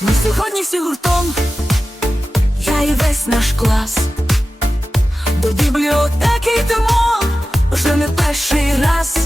Ми сьогодні всі гуртом, я і весь наш клас. До бібліотеки йдемо вже не перший раз.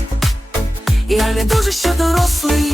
Я не дуже ще дорослий,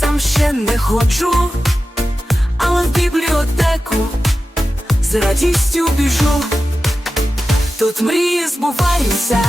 сам ще не ходжу, але в бібліотеку з радістю біжу. Тут мрії збуваються,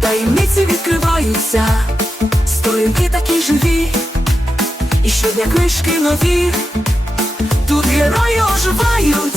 таємниці відкриваються, сторінки такі живі, і щодня книжки нові. Тут герої оживають,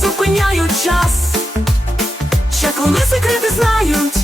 зупиняють час, чаклуни секрети знають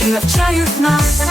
і навчають нас.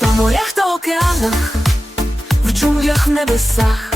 То морях та океанах, в джунглях небесах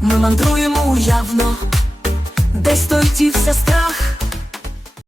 ми мандруємо уявно, десь той дівся страх.